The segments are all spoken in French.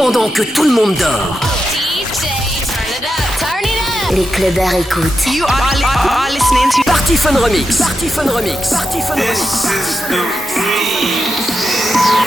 pendant que tout le monde dort. DJ, turn it up, turn it up. Les clubbers écoutent. You are, are, are listening to Party Fun Remix. Party Fun Remix. Party Fun Remix.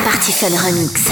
Party Fun Remix.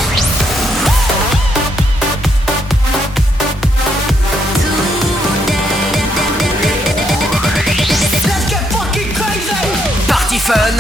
Party Fun.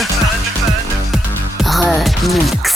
Remix.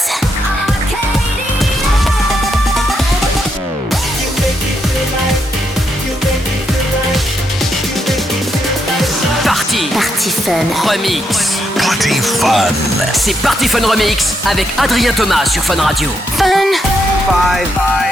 Party Party Fun. Remix. Party Fun. C'est Party Fun Remix avec Adrien Thomas sur Fun Radio. Fun.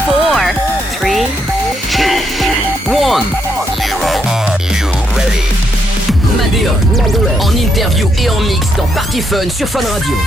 four, three, One. Madeon. En interview et en mix dans Party Fun sur Fun Radio.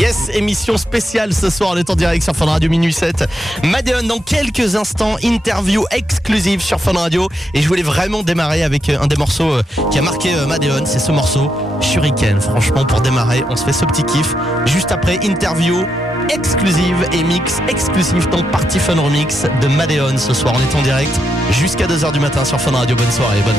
Yes, émission spéciale ce soir, on est en direct sur Fun Radio minuit 7. Madeon dans quelques instants, interview exclusive sur Fun Radio. Et je voulais vraiment démarrer avec euh, un des morceaux euh, qui a marqué euh, Madeon, c'est ce morceau, Shuriken. Franchement, pour démarrer, on se fait ce petit kiff. Juste après, interview exclusive et mix exclusif dans Party Fun Remix de Madeon ce soir. On est en direct jusqu'à 2h du matin sur Fun Radio. Bonne soirée, bonnes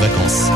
vacances.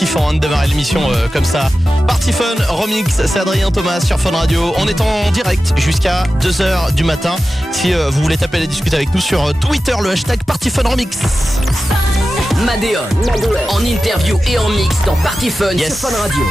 Kiffant hein, de démarrer l'émission euh, comme ça. Party Fun, Remix, c'est Adrien Thomas sur Fun Radio. On est en direct jusqu'à 2h du matin. Si euh, vous voulez taper et discuter avec nous sur euh, Twitter, le hashtag Party Fun Remix. Madeon. En interview et en mix dans Party Fun Yes. sur Fun Radio.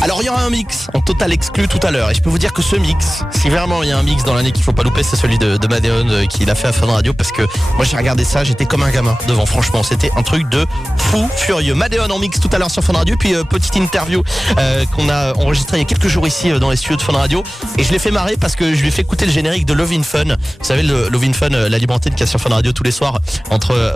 Alors il y aura un mix en total exclu tout à l'heure et je peux vous dire que ce mix, si vraiment il y a un mix dans l'année qu'il faut pas louper, c'est celui de, de Madeon euh, qu'il a fait à Fun Radio parce que moi j'ai regardé ça, j'étais comme un gamin devant franchement, c'était un truc de fou furieux. Madeon en mix tout à l'heure sur Fun Radio puis euh, petite interview euh, qu'on a enregistrée il y a quelques jours ici dans les studios de Fun Radio et je l'ai fait marrer parce que je lui ai fait écouter le générique de Love in Fun. Vous savez le Love in Fun, la antenne qui est sur Fun Radio tous les soirs entre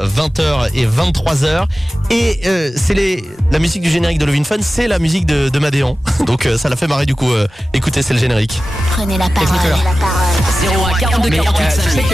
20h et 23h et c'est la musique du générique de Love in Fun, c'est la musique de, de Madeon. Donc euh, ça l'a fait marrer du coup. euh, écoutez, c'est le générique. Prenez la parole. Technicolor. La parole. 01 42 Mais, 48 euh, je sais 5000.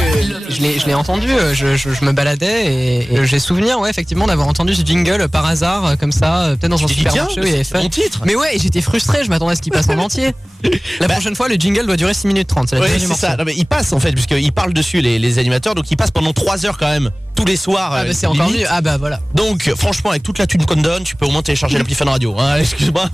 que je l'ai, je l'ai entendu, euh, je, je- je me baladais et, et j'ai souvenir, ouais, effectivement, d'avoir entendu ce jingle par hasard, comme ça, peut-être dans un supermarché tiens, où il y avait c'est fun. mon titre. Mais ouais, j'étais frustré, je m'attendais à ce qu'il passe en entier. La Bah- prochaine fois, le jingle doit durer 6 minutes 30. C'est la Ouais, c'est ça. Non, mais ils passent en fait, puisqu'ils parlent dessus les, les animateurs, donc ils passent pendant 3 heures quand même, tous les soirs. Ah euh, bah c'est encore mieux. Ah bah voilà. Donc franchement, avec toute la thune qu'on donne, tu peux au moins télécharger l'appli Fun Radio. Hein, Excuse-moi.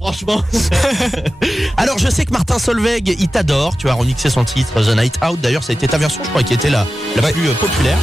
Franchement. Alors je sais que Martin Solveig, il t'adore. Tu as remixé son titre The Night Out. D'ailleurs, ça a été ta version, je crois, qui était la, la plus euh, populaire.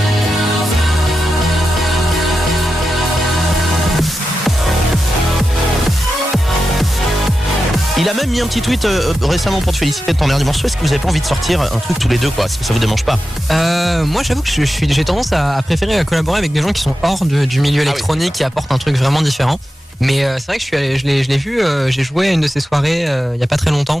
Il a même mis un petit tweet euh, récemment pour te féliciter de ton dernier morceau. Est-ce que vous avez pas envie de sortir un truc tous les deux, quoi? Est-ce que ça vous démange pas Euh, moi, j'avoue que je, je suis, j'ai tendance à, à préférer euh, collaborer avec des gens qui sont hors de- du milieu Ah oui. électronique, qui apportent un truc vraiment différent. Mais euh, c'est vrai que je suis allé, je l'ai, je l'ai vu, euh, j'ai joué à une de ces soirées euh, il y a pas très longtemps.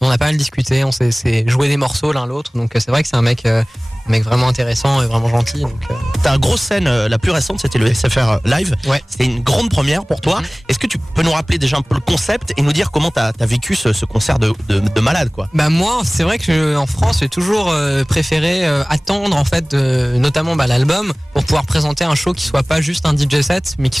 On a pas mal discuté, on s'est, joué des morceaux l'un l'autre. Donc euh, c'est vrai que c'est un mec, euh, un mec vraiment intéressant et vraiment gentil. Donc, euh, Ta grosse scène euh, la plus récente, c'était le SFR Live. Ouais. C'était une grande première pour toi. Mhm. Est-ce que tu peux nous rappeler déjà un peu le concept et nous dire comment t'as as vécu ce, ce concert de, de, de malade, quoi? Bah moi, c'est vrai que je- en France, j'ai toujours préféré attendre en fait, de- notamment bah, l'album, pour pouvoir présenter un show qui soit pas juste un DJ set, mais qui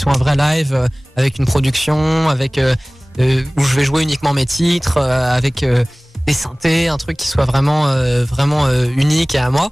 soit un vrai live avec une production, avec où je vais jouer uniquement mes titres, euh, avec euh, des synthés, un truc qui soit vraiment euh, vraiment euh, unique et à moi.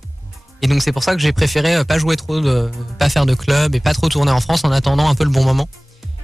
Et donc c'est pour ça que j'ai préféré euh, pas jouer trop, de, pas faire de club et pas trop tourner en France en attendant un peu le bon moment.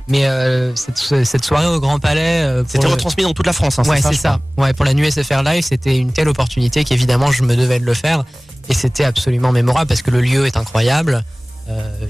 Mais euh, cette, cette soirée au Grand Palais, euh, C'était le- retransmis dans toute la France. Hein, Ouais, c'est ça. Ouais, pour la nuit SFR Live, c'était une telle opportunité qu'évidemment je me devais de le faire. Et c'était absolument mémorable parce que le lieu est incroyable, euh,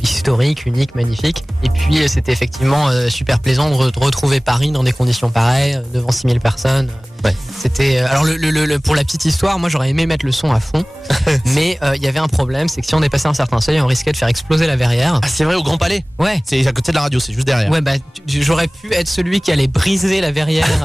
historique, unique, magnifique. Et puis euh, c'était effectivement euh, super plaisant de, re- de retrouver Paris dans des conditions pareilles, euh, devant 6000 personnes. Ouais. C'était. euh, alors le, le- le- le- pour la petite histoire, moi j'aurais aimé mettre le son à fond, mais euh, il y avait un problème, c'est que si on dépassait un certain seuil, on risquait de faire exploser la verrière. Ah, c'est vrai, au Grand Palais Ouais. C'est à côté de la radio, c'est juste derrière. Ouais bah j'aurais pu être celui qui allait briser la verrière.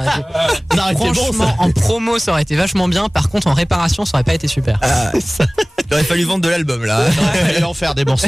Bon, Franchement, en promo, ça aurait été vachement bien. Par contre, en réparation, ça aurait pas été super. Ah, ça- Il aurait fallu vendre de l'album là. Il fallait en faire des morceaux.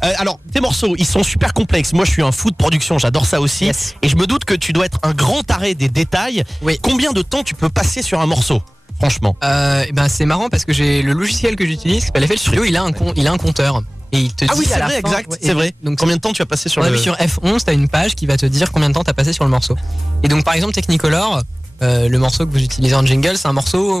Euh, alors, tes morceaux, ils sont super complexes. Moi, je suis un fou de production, j'adore ça aussi. Yes. Et je me doute que tu dois être un grand taré des détails. Oui. Combien de temps tu peux passer sur un morceau Franchement. Euh, eh ben, c'est marrant parce que j'ai le logiciel que j'utilise, qui s'appelle FL Studio, il a un, il a un compteur. Et il te Ah dit oui, à c'est la vrai, fin- exact, ouais, c'est et vrai. Donc, Combien de temps tu as passé sur le sur F11, t'as une page qui va te dire combien de temps t'as passé sur le morceau. Et donc, par exemple, Technicolor, euh, le morceau que vous utilisez en jingle, c'est un morceau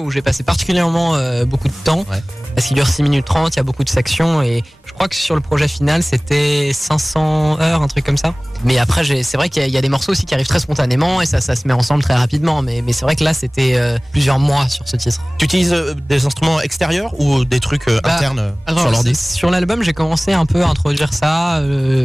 où j'ai passé particulièrement euh, beaucoup de temps. Ouais. Parce qu'il dure 6 minutes 30, il y a beaucoup de sections et je crois que sur le projet final c'était 500 heures, un truc comme ça. Mais après, c'est vrai qu'il y, a- il y a des morceaux aussi qui arrivent très spontanément et ça, ça se met ensemble très rapidement. Mais, mais c'est vrai que là c'était euh, plusieurs mois sur ce titre. Tu utilises des instruments extérieurs ou des trucs Bah, internes Alors, sur l'ordi Sur l'album, j'ai commencé un peu à introduire ça,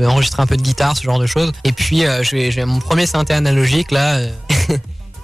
enregistrer un peu de guitare, ce genre de choses. Et puis, j'ai mon premier synthé analogique là.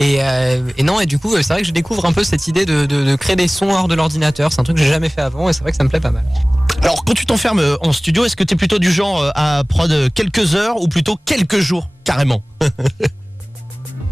euh, et, euh, et non, et du coup, euh, c'est vrai que je découvre un peu cette idée de, de- de créer des sons hors de l'ordinateur. C'est un truc que j'ai jamais fait avant et c'est vrai que ça me plaît pas mal. Alors, quand tu t'enfermes euh, en studio, est-ce que tu es plutôt du genre à prod quelques heures ou plutôt quelques jours Carrément?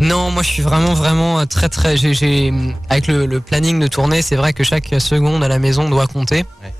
Non, moi je suis vraiment vraiment très très. J'ai- avec le, le planning de tournée, c'est vrai que chaque seconde à la maison doit compter. Ouais.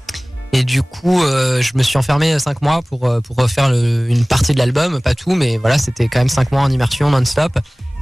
Et du coup, euh, je me suis enfermé 5 mois pour, pour refaire le- une partie de l'album, pas tout, mais voilà, c'était quand même 5 mois en immersion non-stop.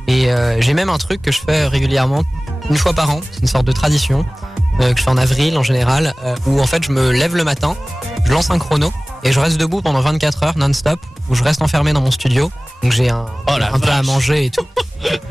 Et euh, j'ai même un truc que je fais régulièrement, une fois par an, c'est une sorte de tradition, euh, que je fais en avril en général, euh, où en fait je me lève le matin, je lance un chrono et je reste debout pendant 24 heures non-stop, où je reste enfermé dans mon studio. Donc j'ai un, Oh un peu à manger et tout.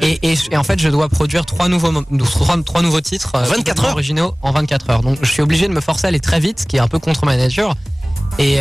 Et, et, et en fait, je dois produire trois nouveaux, trois, trois nouveaux titres 24 complètement heures originaux en 24 heures. Donc, je suis obligé de me forcer à aller très vite, ce qui est un peu contre ma nature. Et,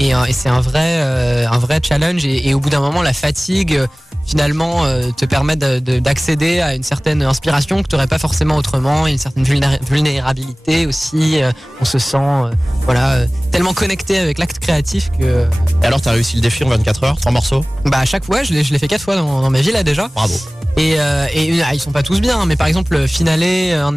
et, c'est un vrai, un vrai challenge. Et, au bout d'un moment, la fatigue, finalement, euh, te permet de- de- d'accéder à une certaine inspiration que tu n'aurais pas forcément autrement, une certaine vulnéra- vulnérabilité aussi. euh, on se sent euh, voilà, tellement connecté avec l'acte créatif que Et alors, t'as réussi le défi en 24 heures, 3 morceaux? Bah, à chaque fois, je l'ai fait quatre fois dans, dans ma vie là déjà. Bravo. Et, euh, et ah, ils sont pas tous bien, mais par exemple, le Finale, un de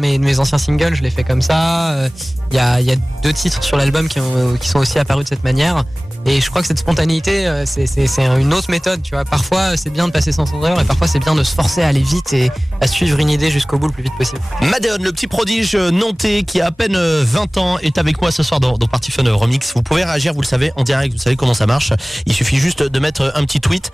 mes, anciens singles, je l'ai fait comme ça. Euh, Il y, a, deux titres sur l'album qui, ont- qui sont aussi apparus de cette manière. Et je crois que cette spontanéité, euh, c'est une autre méthode, tu vois. Parfois, c'est bien de passer sans heures et parfois, c'est bien de se forcer à aller vite et à suivre une idée jusqu'au bout le plus vite possible. Madeon, le petit prodige euh, nantais qui a à peine euh, 20 ans, est avec moi ce soir dans, dans Party Fun euh, Remix. Vous pouvez réagir, vous le savez, en direct, vous savez comment ça marche. Il suffit juste de mettre un petit tweet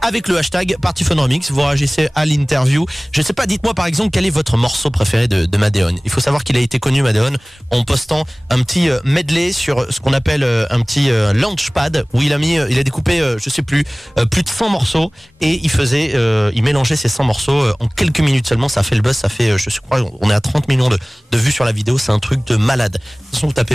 avec le hashtag Party Fun Remix. Vous réagissez à l'interview. Je sais pas, dites-moi par exemple quel est votre morceau préféré de, de Madeon? Il faut savoir qu'il a été connu, Madeon, en postant un petit euh, medley sur ce qu'on appelle euh, un petit euh, launchpad où il a mis, euh, il a découpé, euh, je sais plus, euh, plus de 100 morceaux et il faisait, euh, il mélangeait ces 100 morceaux euh, en quelques minutes seulement. Ça fait le buzz, ça fait, euh, je crois, on est à 30 millions de, de vues sur la vidéo. C'est un truc de malade. De toute façon, vous tapez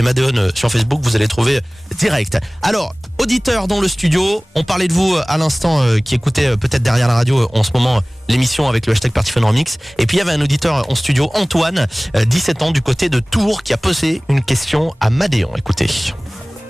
Madeon euh, sur Facebook, vous allez trouver euh, direct. Alors, auditeur dans le studio, on parlait de vous euh, à l'instant euh, qui écoutait euh, peut-être derrière la radio euh, en ce moment l'émission avec le hashtag Remix. Et puis il y avait un auditeur en studio, Antoine, euh, 17 ans, du côté de Tours, qui a posé une question à Madéon. Écoutez.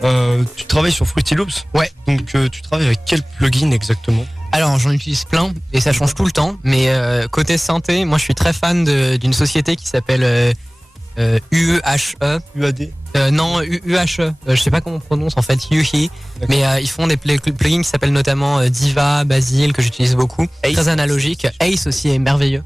Euh, tu travailles sur Fruity Loops? Ouais. Donc euh, tu travailles avec quel plugin exactement? Alors j'en utilise plein et ça change tout le temps. Mais euh, côté synthé, moi je suis très fan d'une société qui s'appelle euh, euh, UEHE. UAD Euh, non, UHE. Euh, je sais pas comment on prononce en fait, Yuhi. D'accord. Mais euh, ils font des pl- plugins qui s'appellent notamment euh, Diva, Basil, que j'utilise beaucoup. Ace. Très analogique. Ace aussi est merveilleux.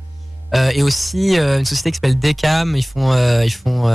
Euh, et aussi une société qui s'appelle Decam. Ils font, ils font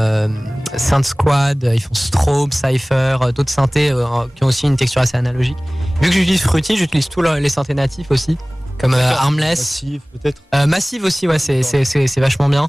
Synth Squad, ils font Strobe, Cypher, d'autres synthés qui ont aussi une texture assez analogique. Vu que j'utilise Fruity, j'utilise tous le- les synthés natifs aussi, comme. Armless. Massive peut-être Massive aussi, ouais, c'est, c'est, c'est, c'est vachement bien.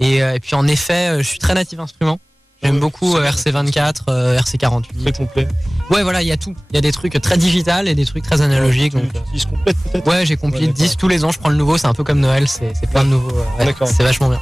Et, euh, et puis en effet, euh, je suis très native instrument. J'aime Ouais, beaucoup c'est euh, bien. RC24, euh, RC48. Très complet. Ouais, voilà, il y a tout. Il y a des trucs très digital et des trucs très analogiques. Tu Donc, euh, utilises complète peut-être ouais, j'ai compris Ouais, 10 d'accord. tous les ans. Je prends le nouveau. C'est un peu comme Noël. C'est, plein de nouveaux. ouais. C'est vachement bien.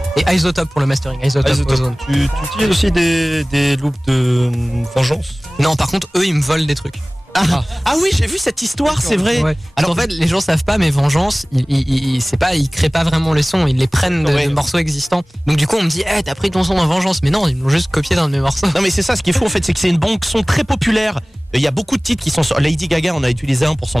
Et Isotope pour le mastering. Isotope, Isotope. Ozone. Tu, tu utilises aussi des, des loops de hum, vengeance? Non, par contre, eux, ils me volent des trucs. Ah, ah oui, j'ai vu cette histoire, c'est vrai. Ouais. Alors en fait, les gens savent pas, mais Vengeance, ils, ils, ils- c'est pas, ils créent pas vraiment les sons, ils les prennent de, Ouais. de morceaux existants. Donc du coup, on me dit, eh, t'as pris ton son dans Vengeance, mais non, ils l'ont juste copié dans mes morceaux. Non mais c'est ça, ce qui est fou en fait, c'est que c'est une banque son très populaire. Il y a beaucoup de titres qui sont sur Lady Gaga, on a utilisé un pour son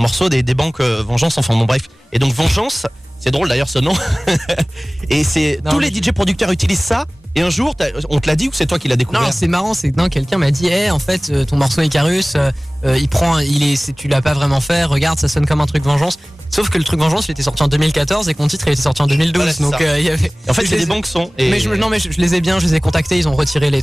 morceau, des, des banques euh, Vengeance, enfin bon bref. Et donc Vengeance, c'est drôle d'ailleurs ce nom. et c'est tous les DJ producteurs utilisent ça. Et un jour, on te l'a dit ou c'est toi qui l'as découvert Non, c'est marrant, c'est que non, quelqu'un m'a dit, eh, en fait, euh, ton morceau Icarus, euh, euh, il prend, il est, tu l'as pas vraiment fait. Regarde, ça sonne comme un truc Vengeance. Sauf que le truc Vengeance, il était sorti en 2014 et que mon titre, il était sorti en 2012. Voilà, c'est donc euh, il y avait. En fait, c'est les des ai- banques son. Et... Mais je, non, mais je, je les ai bien, je les ai contactés, ils ont retiré les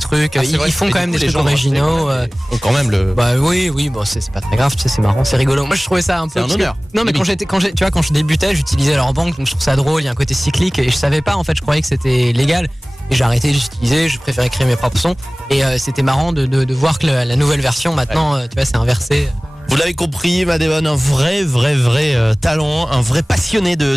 trucs. Ah, ils, vrai, ils font quand même des trucs originaux. Donc quand même le. Bah oui, oui, bon, c'est pas très grave, tu sais, c'est marrant, c'est rigolo. Moi, je trouvais ça un peu. Un que-. Non, mais quand j'étais, quand tu vois, quand je débutais, j'utilisais leur banque, donc je trouve ça drôle. Il y a un côté cyclique et je savais pas. En fait, je croyais que c'était légal. Et j'ai arrêté d'utiliser, je préférais créer mes propres sons. Et euh, c'était marrant de, de, de voir que la, la nouvelle version, maintenant, euh, tu vois, c'est inversé. Vous l'avez compris, Madéon, un vrai, vrai, vrai euh, talent, un vrai passionné de,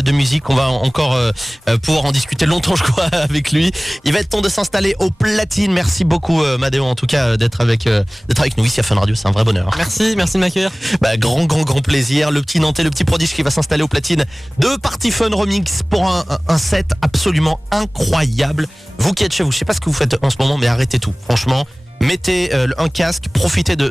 de musique. On va encore euh, euh, pouvoir en discuter longtemps, je crois, avec lui. Il va être temps de s'installer au platine. Merci beaucoup, euh, Madéon, en tout cas, d'être avec, d'être avec nous ici à Fun Radio. C'est un vrai bonheur. Merci, merci de m'accueillir. Bah, grand, grand, grand plaisir. Le petit Nantais, le petit prodige qui va s'installer au platine de Party Fun Remix pour un, un- un set absolument incroyable. Vous qui êtes chez vous, je sais pas ce que vous faites en ce moment, mais arrêtez tout. Franchement. Mettez euh, un casque, profitez de,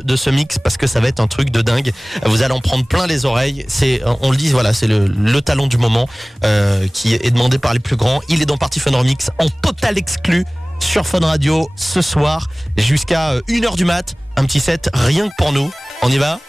de ce mix parce que ça va être un truc de dingue. Vous allez en prendre plein les oreilles. C'est, euh, on le dit, voilà, c'est le, le talent du moment euh, qui est demandé par les plus grands. Il est dans Party Fun Remix en total exclu sur Fun Radio ce soir jusqu'à 1h du mat. Un petit set rien que pour nous. On y va?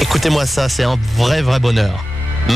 Écoutez-moi ça, c'est un vrai vrai bonheur.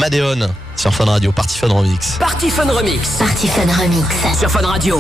Madéon sur Fun Radio, Party Fun Remix. Party Fun Remix Party Fun Remix. sur Fun Radio.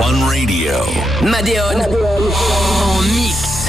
Fun Radio. Madeon en mix.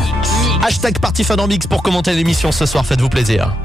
Hashtag Party Fun Remix pour commenter l'émission ce soir, faites-vous plaisir.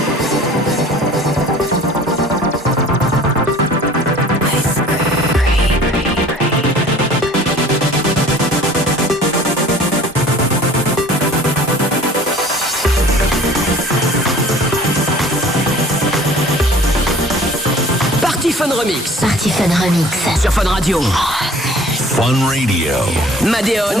Fun Radio. Madeon.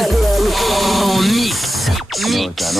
En mix. Mix.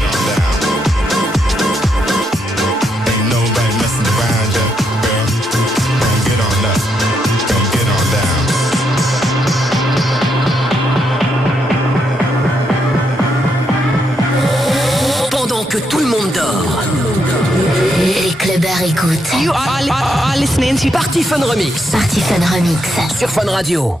Fun Remix. Party Fun Remix. Sur Fun Radio.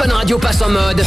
Fun Radio passe en mode.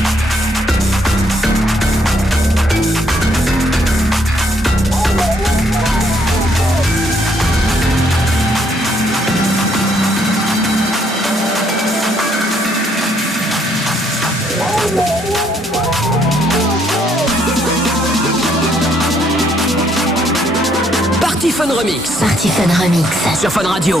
Sur Fun Radio.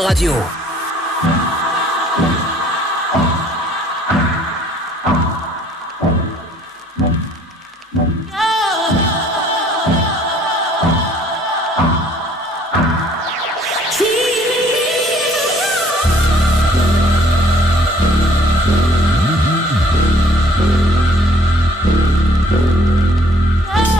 Radio.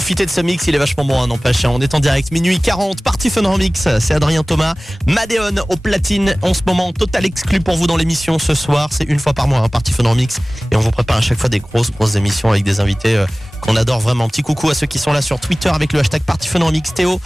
Profitez de ce mix, il est vachement bon, hein, n'empêche. hein. On est en direct, minuit 40, Party Fun Remix. C'est Adrien Thomas, Madéon au platine. En ce moment, total exclu pour vous dans l'émission ce soir. C'est une fois par mois, hein, Party Fun Remix. Et on vous prépare à chaque fois des grosses, grosses émissions avec des invités euh, qu'on adore vraiment. Petit coucou à ceux qui sont là sur Twitter avec le hashtag Party Fun Remix. Théo,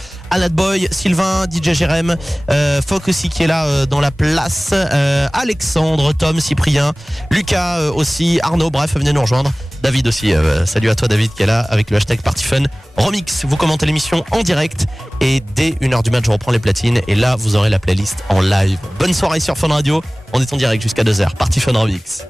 Boy, Sylvain, DJ Jérém, euh, Foc aussi qui est là euh, dans la place, euh, Alexandre, Tom, Cyprien, Lucas aussi, Arnaud, bref, venez nous rejoindre David aussi. Euh, salut à toi David qui est là avec le hashtag PartyFun. Remix, vous commentez l'émission en direct et dès 1h du match je reprends les platines et là vous aurez la playlist en live. Bonne soirée sur Fun Radio, on est en direct jusqu'à 2h. Party Fun Remix.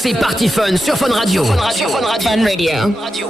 c'est Party Fun sur Fun Radio. Fun Radio. Fun Radio. Fun Radio. Fun Radio.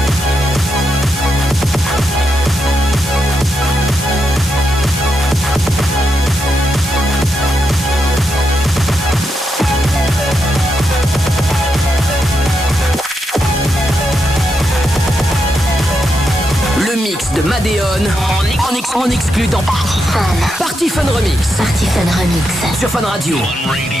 Remix. sur Fun Radio.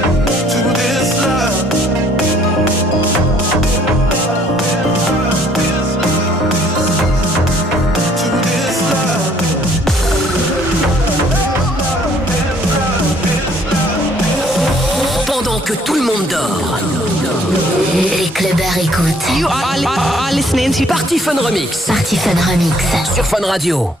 Radio.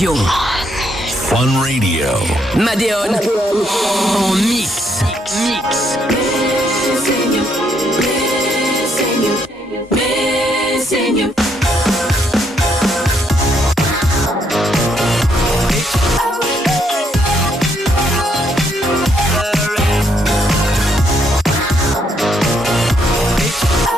Remix.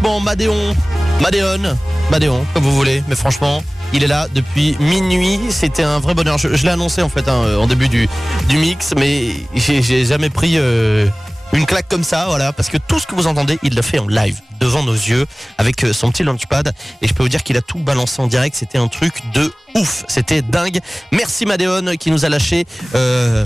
Franchement, Madéon, Madéon, Madéon, comme vous voulez, mais franchement, il est là depuis minuit. C'était un vrai bonheur. Je, l'ai annoncé en fait hein, en début du, mix, mais j'ai jamais pris euh, une claque comme ça, voilà, parce que tout ce que vous entendez, il l'a fait en live, devant nos yeux, avec euh, son petit launchpad. Et je peux vous dire qu'il a tout balancé en direct. C'était un truc de ouf. C'était dingue. Merci Madéon qui nous a lâché. Euh,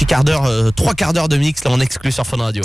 Petit quart d'heure, euh, trois quarts d'heure de mix là en exclu sur Fun Radio.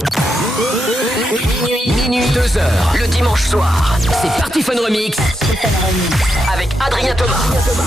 Minuit, minuit, 2 heures, le dimanche soir. C'est Party Fun Remix avec Adrien Thomas.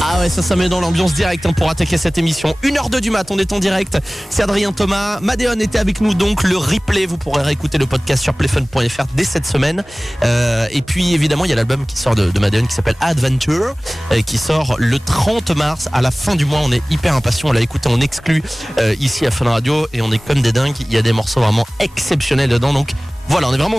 Ah ouais, ça, ça met dans l'ambiance directe hein, pour attaquer cette émission. 1h02 du mat, on est en direct. C'est Adrien Thomas. Madéon était avec nous donc. Le replay, vous pourrez réécouter le podcast sur playfun.fr dès cette semaine. Euh, et puis évidemment, il y a l'album qui sort de, de Madéon qui s'appelle Adventure, euh, qui sort le 30 mars à la fin du mois. On est hyper impatients. On l'a écouté en exclu euh, ici à Fun Radio et on est comme des dingues. Il y a des morceaux vraiment exceptionnels dedans. Donc Voilà, on est vraiment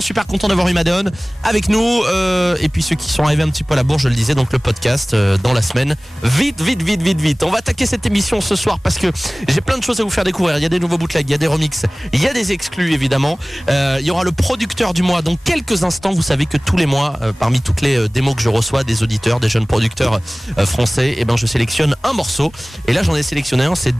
super content d'avoir eu Madeon avec nous. euh, et puis ceux qui sont arrivés un petit peu à la bourre, je le disais, donc le podcast euh, dans la semaine. Vite, vite, vite, vite, vite. On va attaquer cette émission ce soir parce que j'ai plein de choses à vous faire découvrir. Il y a des nouveaux bootlegs, il y a des remixes, il y a des exclus évidemment. Euh, il y aura le producteur du mois dans quelques instants. Vous savez que tous les mois, parmi toutes les démos que je reçois des auditeurs, des jeunes producteurs français, eh ben je sélectionne un morceau. Et là, j'en ai sélectionné un, c'est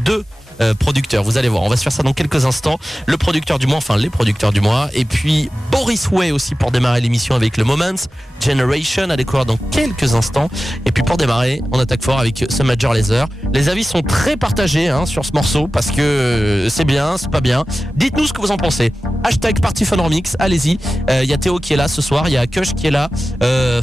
deux euh, producteurs. Vous allez voir, on va se faire ça dans quelques instants. Le producteur du mois, enfin les producteurs du mois. Et puis Boris Way aussi pour démarrer l'émission avec le Moments Generation à découvrir dans quelques instants. Et puis pour démarrer, on attaque fort avec ce Major Laser. Les avis sont très partagés hein, sur ce morceau parce que euh, c'est bien, c'est pas bien. Dites-nous ce que vous en pensez. Hashtag Partyfun Remix, allez-y. Euh, Il y a Théo qui est là ce soir, il y a Kush qui est là, euh,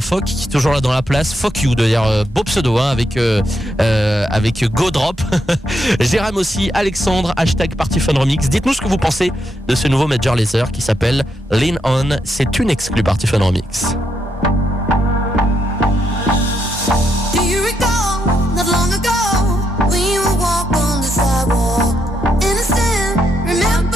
Fock qui est toujours là dans la place, Fuck You d'ailleurs, euh, beau pseudo hein, avec, euh, euh, avec Go Drop. Jérém aussi, Alexandre, hashtag Remix. Dites-nous ce que vous pensez de ce nouveau Major Laser qui s'appelle Lean On. C'est une exclue Partyfun Remix.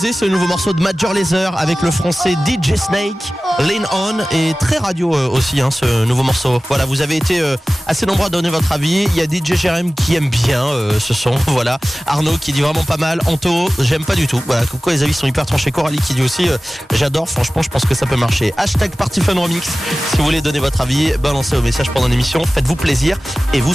Ce nouveau morceau de Major Laser avec le français DJ Snake, Lean On et très radio euh, aussi hein, ce nouveau morceau. Voilà, vous avez été euh, assez nombreux à donner votre avis. Il y a DJ Jérém qui aime bien euh, ce son, voilà. Arnaud qui dit vraiment pas mal. Anto, j'aime pas du tout. Voilà, coucou les avis sont hyper tranchés. Coralie qui dit aussi j'adore, franchement je pense que ça peut marcher. Hashtag Partyfun Remix. Si vous voulez donner votre avis, balancez vos messages pendant l'émission, faites-vous plaisir et vous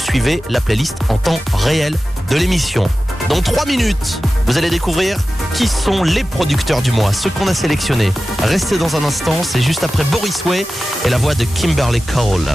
suivez la playlist en temps réel de l'émission. Dans 3 minutes, vous allez découvrir qui sont les producteurs du mois, ceux qu'on a sélectionnés. Restez dans un instant, c'est juste après Boris Way et la voix de Kimberly Cole.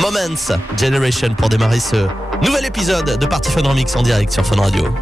Moments Generation pour démarrer ce nouvel épisode de Party Fun Remix en direct sur Fun Radio.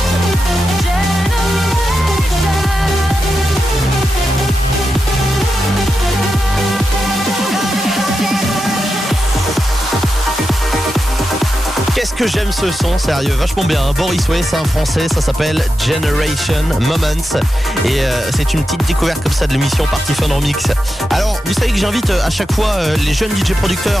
Ce son, sérieux, vachement bien. Boris Way, c'est un français, ça s'appelle Generation Moments. Et euh, c'est une petite découverte comme ça de l'émission Party Fun Remix. Alors, vous savez que j'invite euh, à chaque fois euh, les jeunes DJ producteurs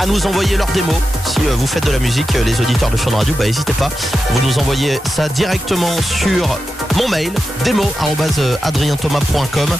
à nous envoyer leurs démos. Si vous faites de la musique, les auditeurs de Fun Radio, bah n'hésitez pas. Vous nous envoyez ça directement sur mon mail, demo.adrienthomas.com.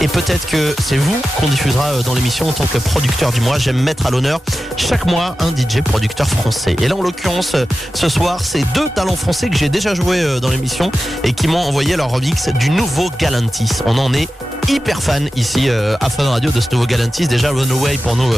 Et peut-être que c'est vous qu'on diffusera dans l'émission en tant que producteur du mois. J'aime mettre à l'honneur chaque mois un DJ producteur français. Et là, en l'occurrence, euh, ce soir, c'est deux talents français que j'ai déjà joué euh, dans l'émission et qui m'ont envoyé leur remix du nouveau Galantis. On en est hyper fan ici euh, à Fun Radio de ce nouveau Galantis. Déjà, Runaway pour nous,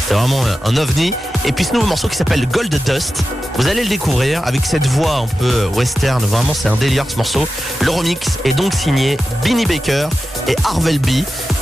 c'était vraiment un ovni. Et puis ce nouveau morceau qui s'appelle Gold Dust. Vous allez le découvrir avec cette voix un peu western. Vraiment, c'est un délire ce morceau. Le remix est donc signé Binny Baker et Harvel B.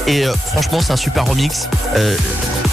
Et franchement, c'est un super remix.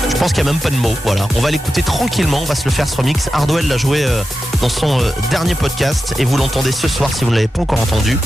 Je pense qu'il n'y a même pas de mots. Voilà. On va l'écouter tranquillement. On va se le faire ce remix. Hardwell l'a joué euh, dans son euh, dernier podcast. Et vous l'entendez ce soir si vous ne l'avez pas encore entendu.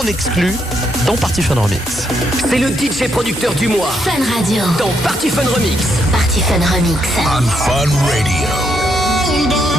En exclu dans Party Fun Remix. C'est le DJ producteur du mois Fun Radio. dans Party Fun Remix. Party Fun Remix. On Fun Radio.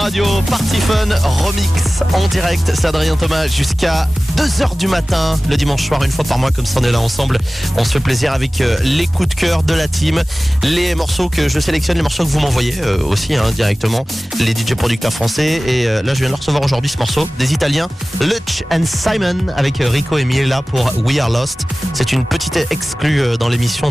Radio, Party Fun Remix en direct. C'est Adrien Thomas jusqu'à 2h du matin le dimanche soir, une fois par mois, comme ça on est là ensemble. On se fait plaisir avec euh, les coups de cœur de la team, les morceaux que je sélectionne, les morceaux que vous m'envoyez euh, aussi hein, directement, les DJ producteurs français. Et euh, là, je viens de recevoir aujourd'hui ce morceau des Italiens, Lutch and Simon avec Rico et Miela pour We Are Lost. C'est une petite exclue dans l'émission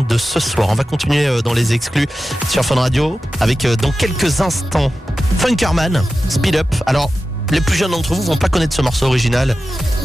de ce soir. On va continuer dans les exclus sur Fun Radio avec dans quelques instants Funkerman, Speed Up. Alors, les plus jeunes d'entre vous vont pas connaître ce morceau original,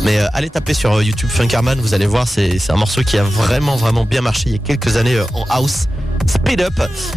mais euh, allez taper sur euh, YouTube Funkerman, vous allez voir, c'est un morceau qui a vraiment vraiment bien marché il y a quelques années euh, en house. Speed Up,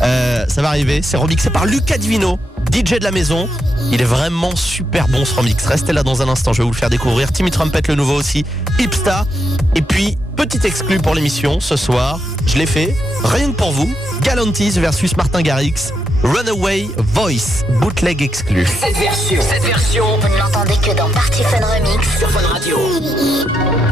ça va arriver, c'est remixé par Luca Divino, DJ de la maison. Il est vraiment super bon ce remix. Restez là dans un instant, je vais vous le faire découvrir. Timmy Trumpet le nouveau aussi, Hipsta. Et puis, petit exclu pour l'émission ce soir, je l'ai fait, rien que pour vous, Galantis versus Martin Garrix. Runaway Voice, bootleg exclu. Cette version, cette version Vous ne l'entendez que dans Party Fun Remix. sur Radio.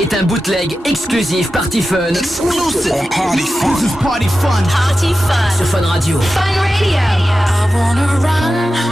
Est un bootleg exclusif Party Fun. Exclusive. Party fun. This is party fun. Party fun. Sur Fun Radio. Fun radio. I wanna run,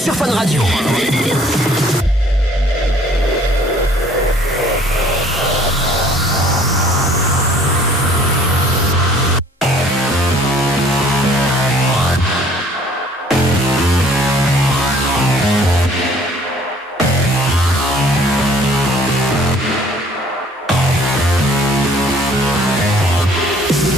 sur Fun Radio.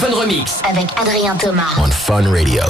Fun Remix. Avec Adrien Thomas. On Fun Radio.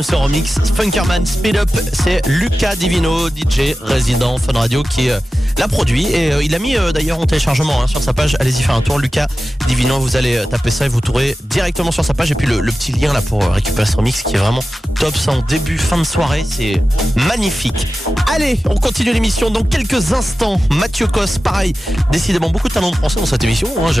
Ce remix Funkerman Speed Up, c'est Lucas Divino, DJ résident Fun Radio qui euh, l'a produit et euh, il a mis euh, d'ailleurs en téléchargement hein, sur sa page. Allez-y faire un tour, Lucas Divino, vous allez taper ça et vous trouverez directement sur sa page et puis le, petit lien là pour récupérer ce remix qui est vraiment top, ça en début, fin de soirée, c'est magnifique. Allez, on continue l'émission dans quelques instants. Mathieu Cos, pareil, décidément beaucoup de talents de français dans cette émission. hein. J'ai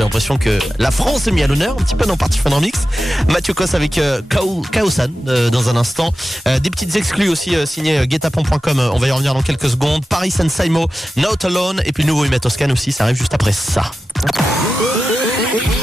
l'impression que la France est mise à l'honneur un petit peu dans Party Fun Remix. Mathieu Cos avec euh, Kao- Kaosan euh, dans un instant. Euh, des petites exclus aussi signées guetapon.com. On va y revenir dans quelques secondes. Paris San Saimo, Not Alone et puis le nouveau Humet Toscan aussi. Ça arrive juste après ça.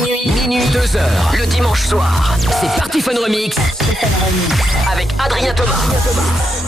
Minuit, minuit, 2 heures. Le dimanche soir, c'est Party Fun Remix. Avec Adrien Thomas.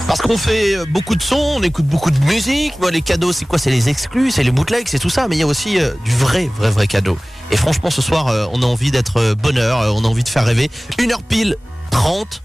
Parce qu'on fait beaucoup de sons, on écoute beaucoup de musique. Moi, les cadeaux, c'est quoi? C'est les exclus, c'est les bootlegs, c'est tout ça. Mais il y a aussi du vrai, vrai, vrai cadeau. Et franchement, ce soir, euh, on a envie d'être euh, bonheur, euh, on a envie de faire rêver. Une heure pile 30.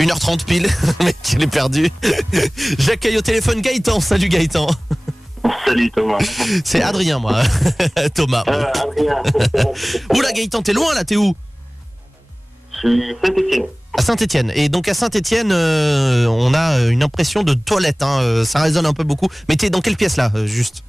1h30 pile, mec, il est perdu. J'accueille au téléphone Gaëtan. Salut Gaëtan. Salut Thomas. C'est Adrien, moi. Thomas. Euh, Adrien. Oula, Gaëtan, t'es loin là, t'es où? Je suis Saint-Etienne. À Saint-Etienne. Et donc à Saint-Etienne, on a une impression de toilette. hein, Ça résonne un peu beaucoup. Mais t'es dans quelle pièce là, juste?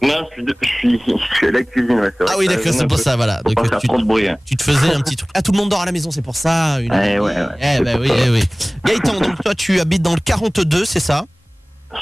Non, je suis, de- je suis, je suis à la cuisine. Ouais. Ah oui, d'accord, c'est pour ça, voilà. Faut Donc, pas faire tu, trop de bruit. hein. tu te faisais un petit truc. Ah, tout le monde dort à la maison, c'est pour ça. Une... Eh ouais, ouais. Eh bah oui, eh oui. Gaëtan, donc toi, tu habites dans le 42, c'est ça?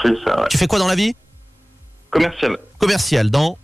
C'est ça, ouais. Tu fais quoi dans la vie? Commercial. Commercial, dans?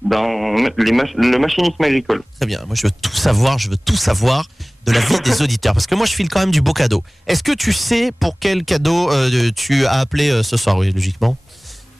Dans les mach- le machinisme agricole. Très bien. Moi, je veux tout savoir. Je veux tout savoir de la vie des auditeurs. Parce que moi, je file quand même du beau cadeau. Est-ce que tu sais pour quel cadeau euh, tu as appelé euh, ce soir Oui, logiquement?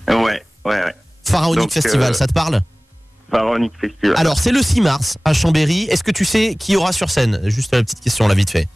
Ouais, ouais, ouais. Pharaonic Donc, Festival, euh, ça te parle Pharaonic Festival. Alors, c'est le 6 mars à Chambéry. Est-ce que tu sais qui y aura sur scène Juste la petite question, là, vite fait.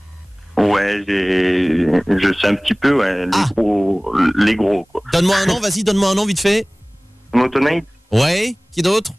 Ouais, je sais un petit peu, ouais, les Ah. gros, les gros. Donne-moi un nom, vas-y, donne-moi un nom, vite fait. Motonite, Ouais, qui d'autre?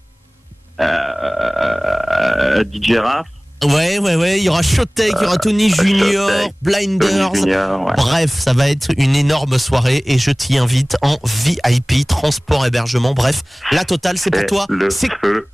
Euh, DJ Raph, Ouais, ouais, ouais, il y aura Showtech, il y aura Tony Junior, Showtech, Blinders. Tony Junior, ouais. Bref, ça va être une énorme soirée et je t'y invite en VIP, transport, hébergement. Bref, la totale, c'est pour toi. C'est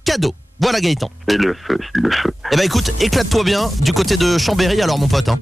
cadeau. Voilà Gaëtan. c'est le feu, c'est le feu. Eh ben écoute, éclate-toi bien du côté de Chambéry alors mon pote. Hein.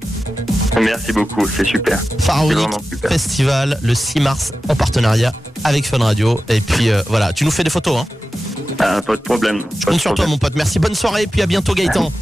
Merci beaucoup, c'est super. Pharaonic super. Festival le 6 mars en partenariat avec Fun Radio. Et puis euh, voilà, tu nous fais des photos. Hein. Ah, pas de problème. Je compte sur toi mon pote. Merci, bonne soirée et puis à bientôt Gaëtan.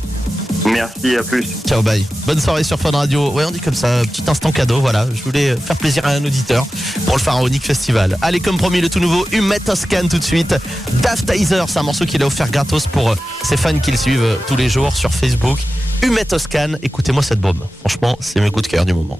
Merci, à plus. Ciao, bye. Bonne soirée sur Fun Radio. Ouais, on dit comme ça, petit instant cadeau, voilà. Je voulais faire plaisir à un auditeur pour le Pharaonic Festival. Allez, comme promis, le tout nouveau Humet Toscan tout de suite. Daft Tizer, c'est un morceau qu'il a offert gratos pour euh, ses fans qui le suivent euh, tous les jours sur Facebook. Humet Toscan, écoutez-moi cette bombe. Franchement, c'est mes coups de cœur du moment.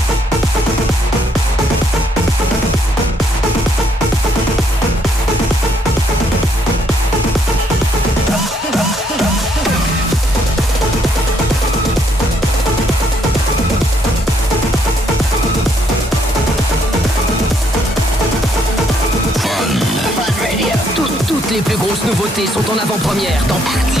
en avant-première dans Party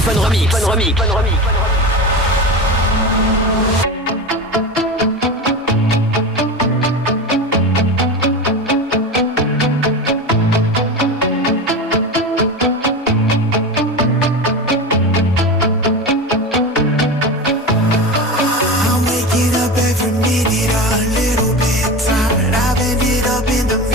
Fun Remix. Fun Remix. Fun Remix.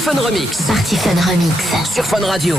Fun Remix. Party Fun Remix. Sur Fun Radio.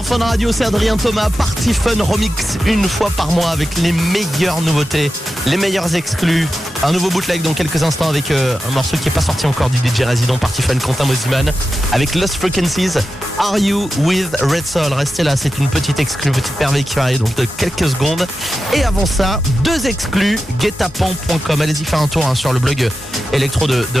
Radio, c'est Adrien Thomas, Party Fun Remix une fois par mois avec les meilleures nouveautés, les meilleurs exclus. Un nouveau bootleg dans quelques instants avec euh, un morceau qui est pas sorti encore du DJ résident Party Fun Quentin Mosiman avec Lost Frequencies. Are You with Red Soul? Restez là, c'est une petite exclue, petite merveille qui arrive donc de quelques secondes. Et avant ça, deux exclus, guetapan.com. Allez-y faire un tour hein, sur le blog électro de, de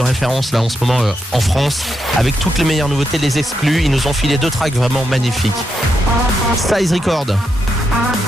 référence là en ce moment euh, en France avec toutes les meilleures nouveautés, les exclus. Ils nous ont filé deux tracks vraiment magnifiques. Size Record.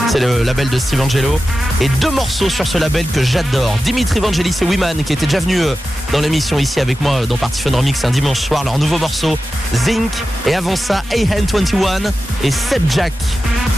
C'est le label de Steve Angelo. Et deux morceaux sur ce label que j'adore. Dimitri Vangelis et Wiman, qui étaient déjà venus euh, dans l'émission ici avec moi euh, dans Party Fun Remix un dimanche soir. Leur nouveau morceau, Zinc. Et avant ça, AHN21 et Seb Jack.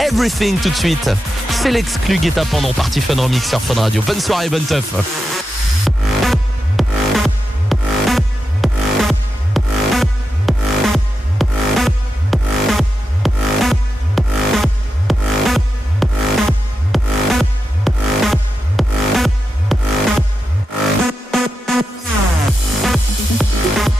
Everything tout de suite. C'est l'exclu guet pendant Party Fun Remix sur Fun Radio. Bonne soirée, bonne teuf.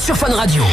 Sur Fun Radio.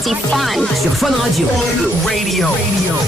Party Fun. Sur Fun Radio. Radio. I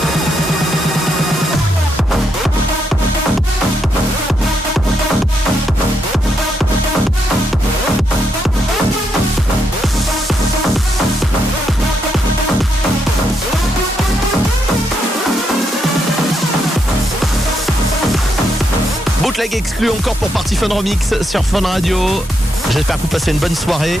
exclu encore pour Party Fun Remix sur Fun Radio. J'espère que vous passez une bonne soirée.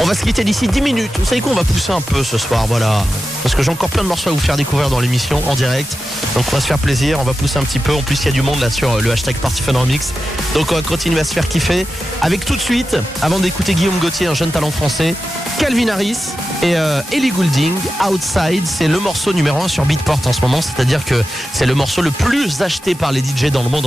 On va se quitter d'ici 10 minutes. Vous savez quoi On va pousser un peu ce soir, voilà. Parce que j'ai encore plein de morceaux à vous faire découvrir dans l'émission en direct. Donc on va se faire plaisir, on va pousser un petit peu. En plus, il y a du monde là sur le hashtag Party Fun Remix. Donc on va continuer à se faire kiffer. Avec tout de suite, avant d'écouter Guillaume Gauthier, un jeune talent français, Calvin Harris et euh, Ellie Goulding, Outside. C'est le morceau numéro 1 sur Beatport en ce moment. C'est-à-dire que c'est le morceau le plus acheté par les DJ dans le monde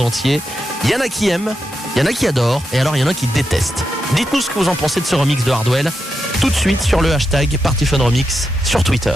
entier. Il y en a qui aiment, il y en a qui adorent, et alors il y en a qui détestent. Dites-nous ce que vous en pensez de ce remix de Hardwell tout de suite sur le hashtag Party Fun Remix sur Twitter.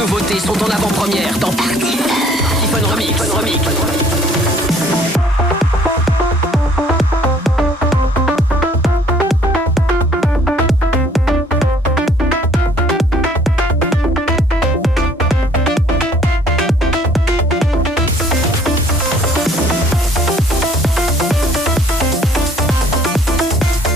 Nouveautés sont en avant-première dans Party Fun Remix.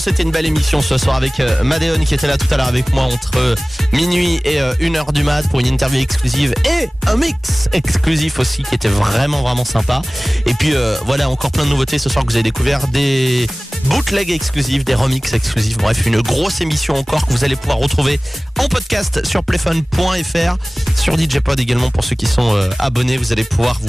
C'était une belle émission ce soir avec euh, Madeon qui était là tout à l'heure avec moi entre euh, minuit et 1h du mat pour une interview exclusive et un mix exclusif aussi qui était vraiment vraiment sympa. Et puis euh, voilà, encore plein de nouveautés ce soir que vous avez découvert des bootlegs exclusifs, des remixes exclusifs. Bref, une grosse émission encore que vous allez pouvoir retrouver en podcast sur playfun.fr, sur DJ Pod également pour ceux qui sont euh, abonnés. Vous allez pouvoir vous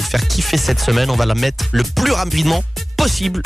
faire kiffer cette semaine. On va la mettre le plus rapidement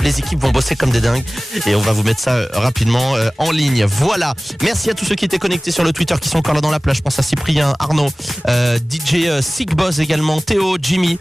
Les équipes vont bosser comme des dingues et on va vous mettre ça euh, rapidement euh, en ligne. Voilà. Merci à tous ceux qui étaient connectés sur le Twitter qui sont encore là dans la plage. Je pense à Cyprien, Arnaud, euh, DJ euh, Sig Boss également, Théo, Jimmy,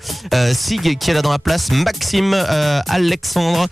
Sig qui est là dans la place, Maxime, Alexandre,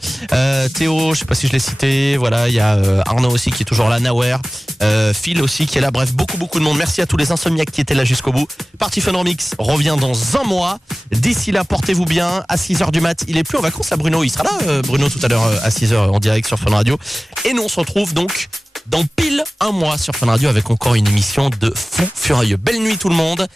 Théo, je sais pas si je l'ai cité. Voilà, il y a Arnaud aussi qui est toujours là, Nawer, euh, Phil aussi qui est là. Bref, beaucoup beaucoup de monde. Merci à tous les insomniaques qui étaient là jusqu'au bout. Party Fun Remix revient dans un mois. D'ici là, portez-vous bien. À 6h du mat, il est plus en vacances à Bruno. Il sera là, euh, Bruno, tout à l'heure euh, à 6h en direct sur Fun Radio. Et nous, on se retrouve donc dans pile un mois sur Fun Radio avec encore une émission de fou furieux. Belle nuit tout le monde.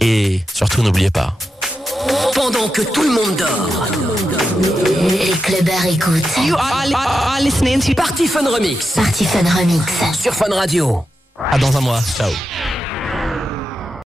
Et surtout, n'oubliez pas. Pendant que tout le monde dort. Les clubbers écoutent. You are, are listening to Party Fun Remix Party Fun Remix. sur Fun Radio. À dans un mois. Ciao.